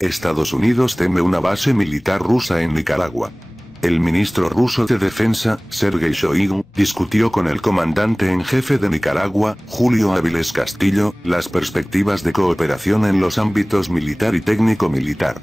Estados Unidos teme una base militar rusa en Nicaragua. El ministro ruso de Defensa, Sergei Shoigu, discutió con el comandante en jefe de Nicaragua, Julio Áviles Castillo, las perspectivas de cooperación en los ámbitos militar y técnico-militar.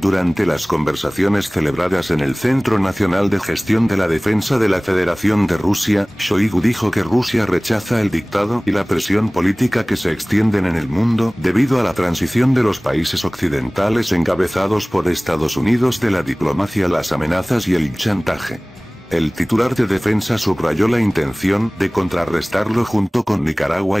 Durante las conversaciones celebradas en el Centro Nacional de Gestión de la Defensa de la Federación de Rusia, Shoigu dijo que Rusia rechaza el dictado y la presión política que se extienden en el mundo debido a la transición de los países occidentales encabezados por Estados Unidos de la diplomacia, las amenazas y el chantaje. El titular de defensa subrayó la intención de contrarrestarlo junto con Nicaragua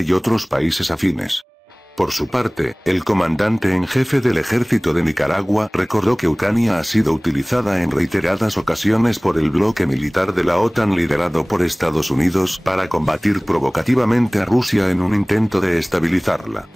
y otros países afines. Por su parte, el comandante en jefe del ejército de Nicaragua recordó que Ucrania ha sido utilizada en reiteradas ocasiones por el bloque militar de la OTAN liderado por Estados Unidos para combatir provocativamente a Rusia en un intento de estabilizarla.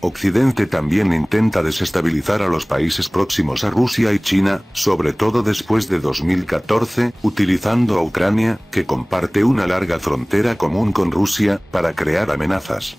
Occidente también intenta desestabilizar a los países próximos a Rusia y China, sobre todo después de 2014, utilizando a Ucrania, que comparte una larga frontera común con Rusia, para crear amenazas.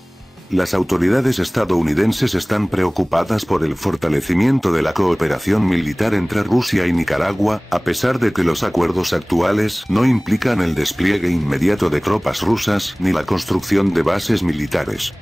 Las autoridades estadounidenses están preocupadas por el fortalecimiento de la cooperación militar entre Rusia y Nicaragua, a pesar de que los acuerdos actuales no implican el despliegue inmediato de tropas rusas ni la construcción de bases militares.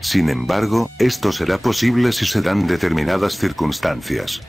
Sin embargo, esto será posible si se dan determinadas circunstancias.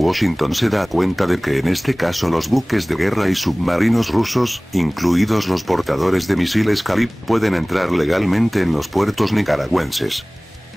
Washington se da cuenta de que en este caso los buques de guerra y submarinos rusos, incluidos los portadores de misiles Kalib, pueden entrar legalmente en los puertos nicaragüenses.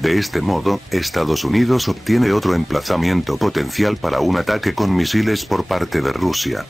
De este modo, Estados Unidos obtiene otro emplazamiento potencial para un ataque con misiles por parte de Rusia.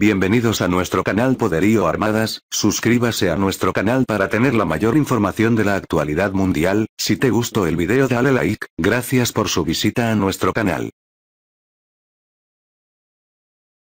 Bienvenidos a nuestro canal Poderío Armadas, suscríbase a nuestro canal para tener la mayor información de la actualidad mundial, si te gustó el video dale like, gracias por su visita a nuestro canal.